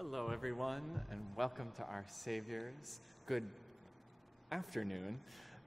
Hello, everyone, and welcome to our Savior's good afternoon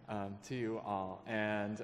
um, to you all, and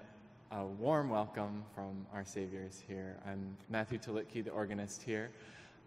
a warm welcome from our Saviors here. I'm Matthew Tulitke, the organist here,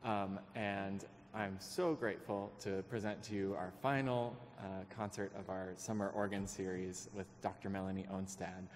um, and I'm so grateful to present to you our final uh, concert of our summer organ series with Dr. Melanie Ohnstad.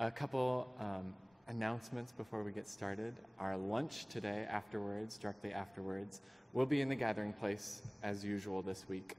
A couple um, announcements before we get started. Our lunch today, afterwards, directly afterwards, will be in the gathering place as usual this week.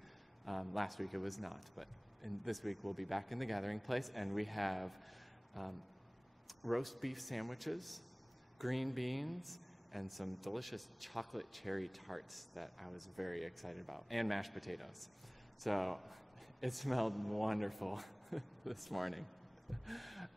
Um, last week it was not, but in, this week we'll be back in the gathering place, and we have um, roast beef sandwiches, green beans, and some delicious chocolate cherry tarts that I was very excited about, and mashed potatoes. So it smelled wonderful this morning.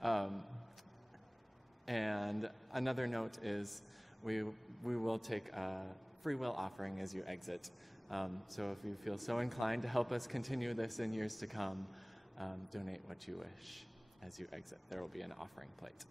Um, and another note is we, we will take a free will offering as you exit. Um, so if you feel so inclined to help us continue this in years to come, um, donate what you wish as you exit. There will be an offering plate.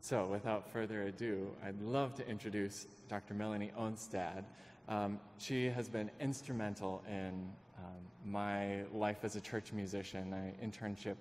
So without further ado, I'd love to introduce Dr. Melanie Ohnstad. Um, she has been instrumental in um, my life as a church musician. I, internship,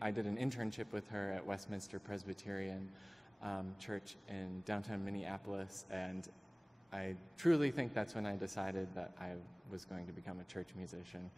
I did an internship with her at Westminster Presbyterian um, church in downtown Minneapolis, and I truly think that's when I decided that I was going to become a church musician.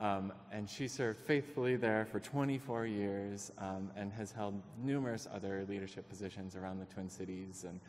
Um, and she served faithfully there for 24 years um, and has held numerous other leadership positions around the Twin Cities and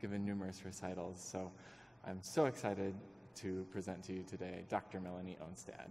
given numerous recitals. So I'm so excited to present to you today Dr. Melanie Ohnstad.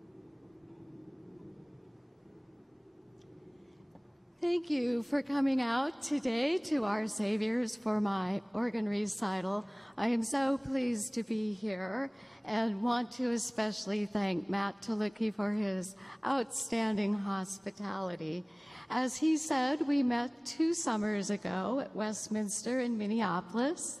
Thank you for coming out today to Our Saviors for my organ recital. I am so pleased to be here and want to especially thank Matt Taluki for his outstanding hospitality. As he said, we met two summers ago at Westminster in Minneapolis.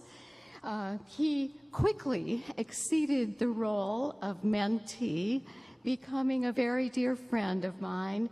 Uh, he quickly exceeded the role of mentee, becoming a very dear friend of mine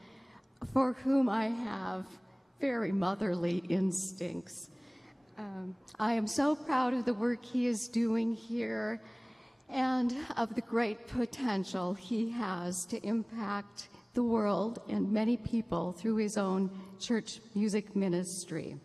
for whom I have very motherly instincts. Um, I am so proud of the work he is doing here and of the great potential he has to impact the world and many people through his own church music ministry.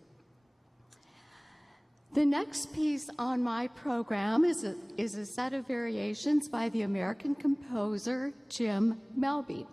The next piece on my program is a, is a set of variations by the American composer Jim Melby.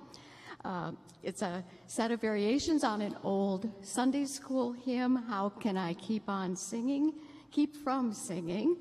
Uh, it's a set of variations on an old Sunday school hymn, How Can I Keep On Singing? Keep From Singing.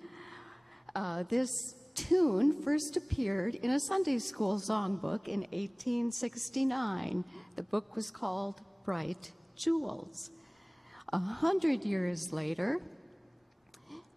Uh, this tune first appeared in a Sunday school songbook in 1869. The book was called Bright Jewels. A hundred years later,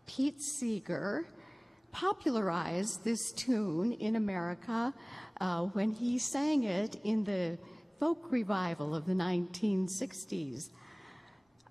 Pete Seeger popularized this tune in America uh, when he sang it in the folk revival of the 1960s.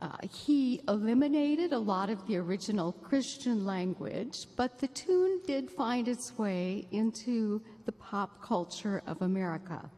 Uh, he eliminated a lot of the original Christian language, but the tune did find its way into the pop culture of America.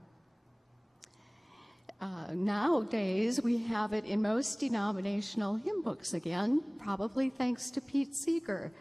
Uh, nowadays, we have it in most denominational hymn books again, probably thanks to Pete Seeger,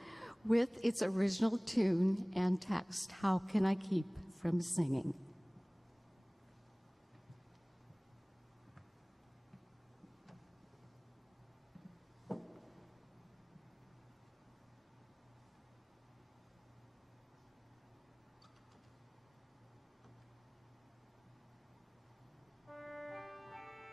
with its original tune and text How Can I Keep from Singing?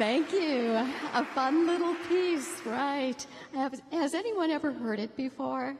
Thank you. A fun little piece, right? Have, has anyone ever heard it before?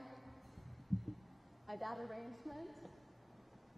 Uh, that arrangement?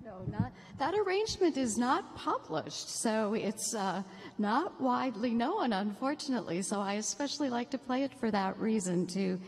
No, not that arrangement is not published, so it's uh, not widely known, unfortunately. So I especially like to play it for that reason to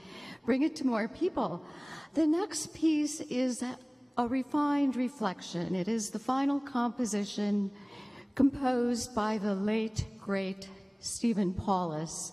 bring it to more people. The next piece is a refined reflection. It is the final composition composed by the late great Stephen Paulus.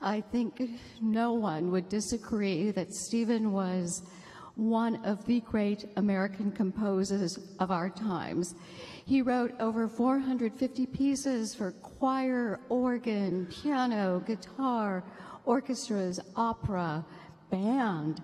I think no one would disagree that Stephen was one of the great American composers of our times. He wrote over 450 pieces for choir, organ, piano, guitar, orchestras, opera, band.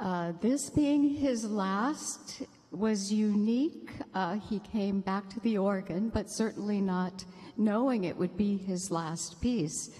Uh, this being his last was unique. Uh, he came back to the organ, but certainly not knowing it would be his last piece.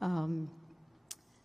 Um,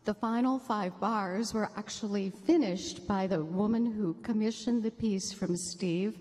the final five bars were actually finished by the woman who commissioned the piece from Steve.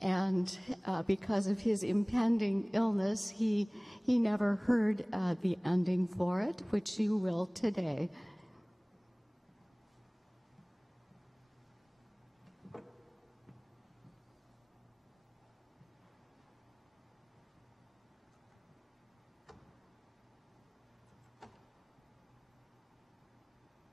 And uh, because of his impending illness, he, he never heard uh, the ending for it, which you will today.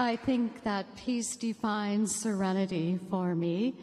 I think that piece defines serenity for me.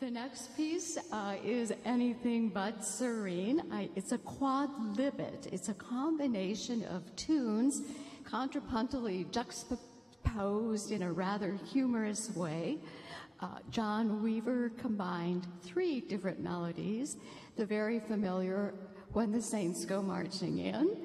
The next piece uh, is anything but serene. I, it's a quodlibet. It's a combination of tunes contrapuntally juxtaposed in a rather humorous way. Uh, John Weaver combined three different melodies the very familiar When the Saints Go Marching In,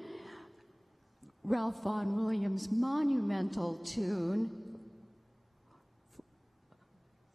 Ralph Vaughan Williams' monumental tune,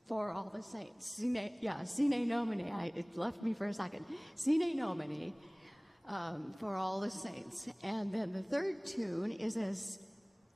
For All the Saints. Sine, yeah, Sine Nomine. I, it left me for a second. Sine Nomine, um, For All the Saints. And then the third tune is a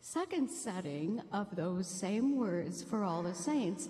second setting of those same words, For All the Saints,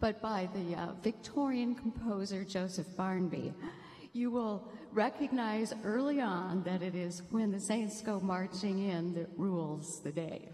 but by the uh, Victorian composer Joseph Barnby. You will recognize early on that it is when the saints go marching in that rules the day.